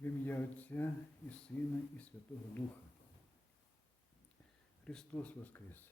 В ім'я Отця і Сина, і Святого Духа. Христос Воскрес!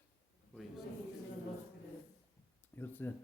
І оце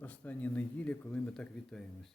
остання неділя, коли ми так вітаємось.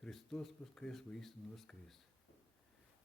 Христос Воскрес, воістину Воскрес.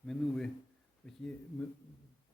Минули, оті, ми,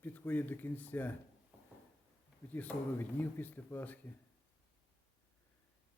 підходять до кінця оті 40 днів після Пасхи,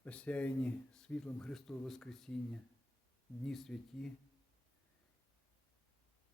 осяяні світлом Христового Воскресіння, дні святі,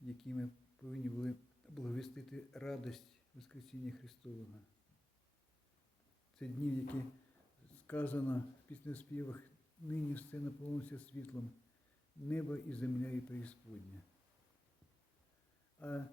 які ми повинні були благовістити радость Воскресіння Христового. Це дні, які сказано в піснеспівах, нині все наповниться світлом, небо і земля і преісподня. А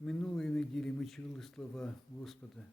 минулої неділі ми чули слова Господа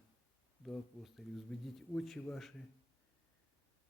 до апостолів, зведіть очі ваші.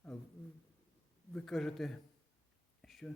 А ви кажете, що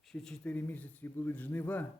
ще чотири місяці будуть жнива,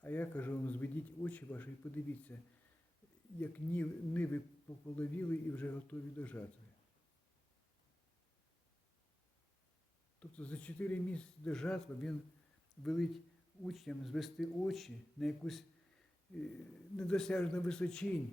а я кажу вам, зведіть очі ваші і подивіться, як ниви пополовіли і вже готові до жатви. Тобто за чотири місяці до жатви він велить учням звести очі на якусь е, недосяжну височинь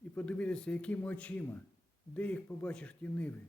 і подивитися, якими очима, де їх побачиш ті ниви.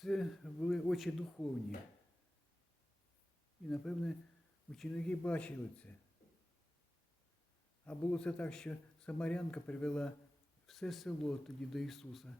Це були очі духовні. І, напевне, ученики бачили це. А було це так, що Самарянка привела все село тоді до Ісуса.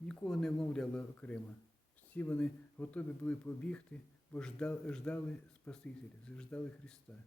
Нікого не вмовляла окремо. Всі вони готові були побігти, бо ждали, ждали Спасителя, ждали Христа.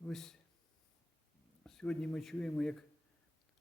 Ось сьогодні ми чуємо, як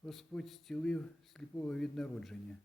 Господь зцілив сліпого від народження.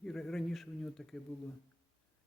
І раніше у нього таке було.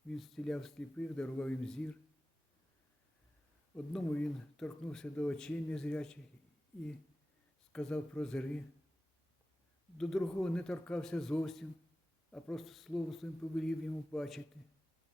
Він зціляв сліпих, дарував їм зір. Одному він торкнувся до очей незрячих і сказав про зри. До другого не торкався зовсім, а просто слово своїм повелів йому бачити.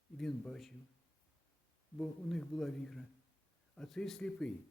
І він бачив, бо у них була віра. А цей сліпий,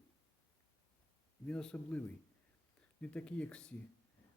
він особливий, не такий, як всі,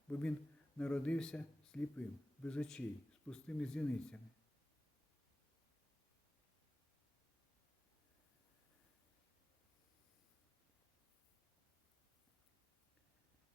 бо він народився сліпим, без очей, з пустими зіницями.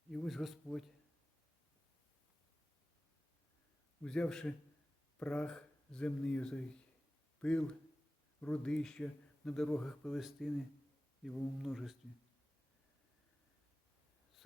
І ось Господь, узявши прах земний, пил, руди, що на дорогах Палестини і в множестві,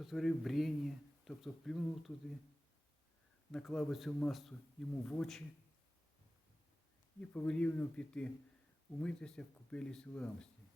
сотворив брєння, тобто плюнув туди, наклав цю масу йому в очі і повелів йому піти умитися в купелі Силаамській.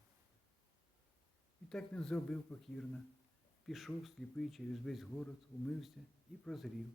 І так він зробив покірно. Пішов сліпий через весь город, умився і прозрів.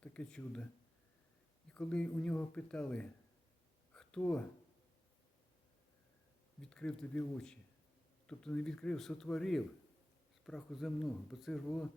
Таке чудо. І коли у нього питали, хто відкрив тобі очі, тобто не відкрив, сотворив з праху земного, бо це ж було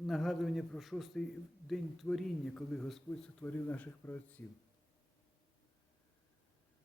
нагадування про шостий день творіння, коли Господь сотворив наших праотців.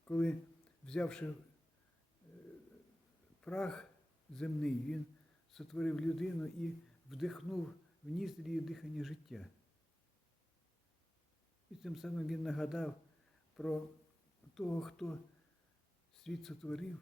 Коли, взявши е, прах земний, він сотворив людину і вдихнув в ніздрі її дихання життя. І тим самим він нагадав про того, хто світ сотворив.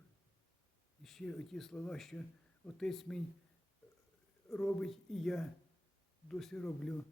І ще оті слова, що отець мій робить, і я досі роблю.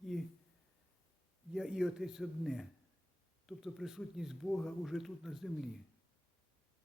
І я і отець одне. Тобто присутність Бога уже тут на землі,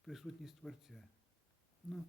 присутність Творця. Ну,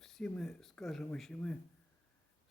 всі ми скажемо, що ми,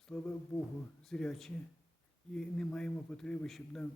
слава Богу, зрячі і не маємо потреби, щоб нам,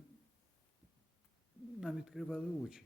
нам відкривали очі.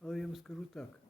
Але я вам скажу так,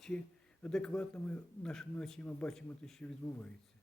чи адекватно ми нашими очима бачимо те, що відбувається?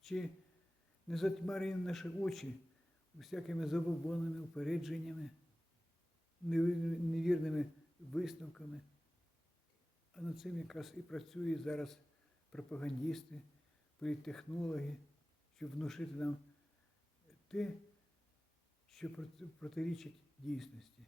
Чи не затьмарені наші очі? всякими забобонами, упередженнями, невірними висновками. А над цим якраз і працюють зараз пропагандісти, політтехнологи, щоб внушити нам те, що проти- протирічить дійсності.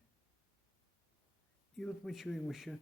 І от ми чуємо, що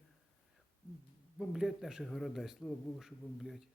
бомблять наші города, і слава Богу, що бомблять.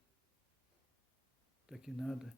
Так і треба.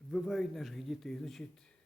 Вбивають наших дітей, значить,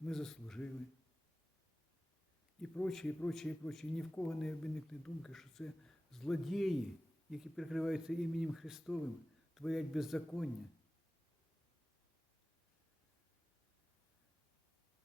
ми заслужили. І проче, і проче, і проче. Ні в кого не виникне думки, що це злодії, які прикриваються іменем Христовим, творять беззаконня.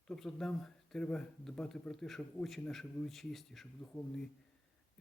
Тобто нам треба дбати про те, щоб очі наші були чисті, щоб духовний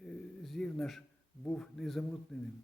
е, зір наш був незамутненим.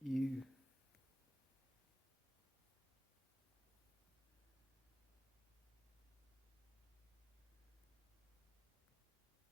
І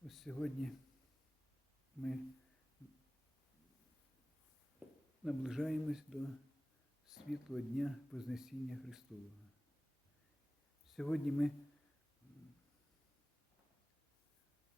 ось сьогодні ми наближаємось до світлого дня Вознесіння Христового. Сьогодні ми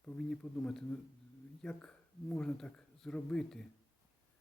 повинні подумати, ну, як можна так зробити,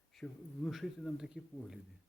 щоб внушити нам такі погляди,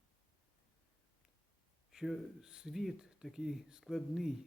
що світ такий складний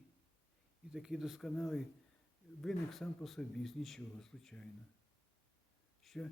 і такий досконалий виник сам по собі, з нічого, звичайно. Що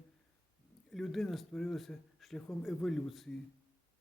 людина створилася шляхом еволюції,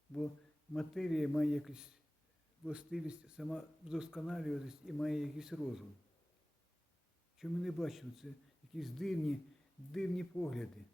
бо матерія має якусь властивість сама вдосконалюватись і має якийсь розум. Що ми не бачимо, це якісь дивні, дивні погляди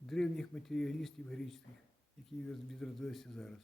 древніх матеріалістів греческих, які відродилися зараз.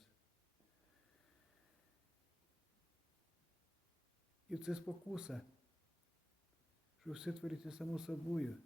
І це спокуса, що все твориться само собою.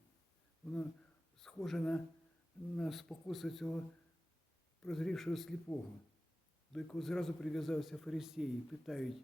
Воно схоже на, на спокусу цього прозрівшого сліпого, до якого зразу прив'язався фарисеї, питають,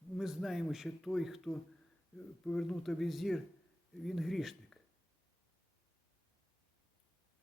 ми знаємо, що той, хто е, повернув тобі зір, він грішник.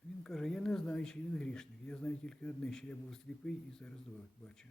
Він каже, я не знаю, чи він грішник. Я знаю тільки одне, що я був сліпий і зараз бачу.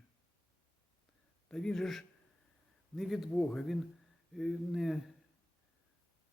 Та він же ж не від Бога, він е, не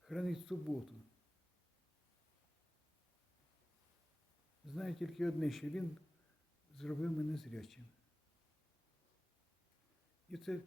хранить суботу. Знаю тільки одне, що він зробив мене зрячим. І це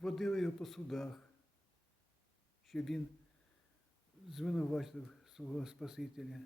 водили його по судах, що він звинуватив свого Спасителя,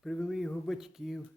привели його батьків,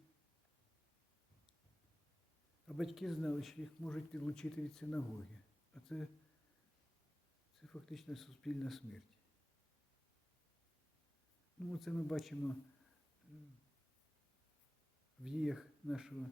а батьки знали, що їх можуть відлучити від синагоги. А це, це фактично суспільна смерть. Ну, це ми бачимо в діях нашого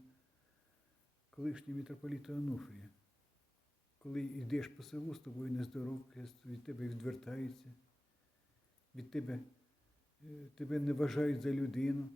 колишнього митрополіта Онуфрія. Коли йдеш по селу, з тобою нездоров, від тебе відвертаються, від тебе, е, тебе не вважають за людину.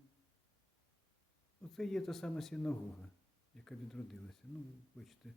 Оце є та сама синагога, яка відродилася. Ну, бачите,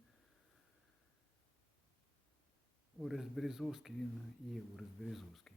Орес Березовський, він є Орес Березовський.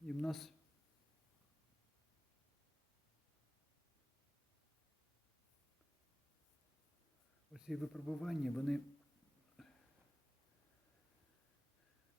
І в нас оці випробування, вони,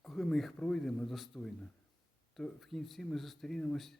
коли ми їх пройдемо достойно, то в кінці ми зустрінемось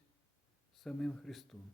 з самим Христом.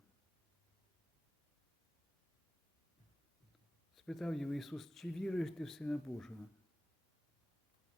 Спитав його Ісус, чи віруєш ти в Сина Божого?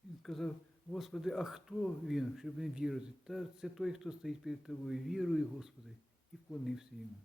Він сказав, Господи, а хто він, щоб не вірити? Та це той, хто стоїть перед тобою. Віруй, Господи, і вклонився йому.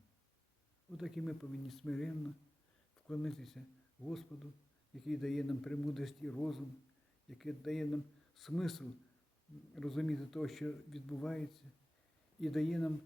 Отак і ми повинні смиренно вклонитися Господу, який дає нам премудрість і розум, який дає нам смисл розуміти того, що відбувається, і дає нам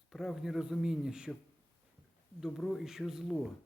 справжнє розуміння, що добро і що зло.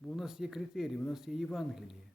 Бо у нас є критерії, у нас є Євангеліє,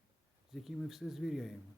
з якими ми все звіряємо.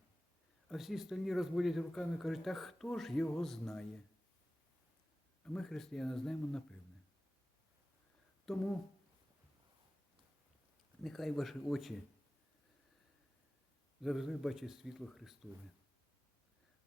А всі остальні розводять руками і кажуть, та хто ж його знає? А ми, християни, знаємо напевне. Тому нехай ваші очі завжди бачать світло Христове,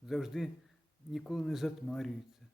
завжди ніколи не затмарюються,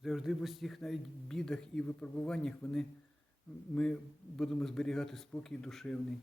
завжди в усіх навіть бідах і випробуваннях вони, ми будемо зберігати спокій душевний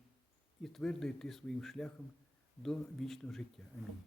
і твердо йти своїм шляхом до вічного життя. Амінь.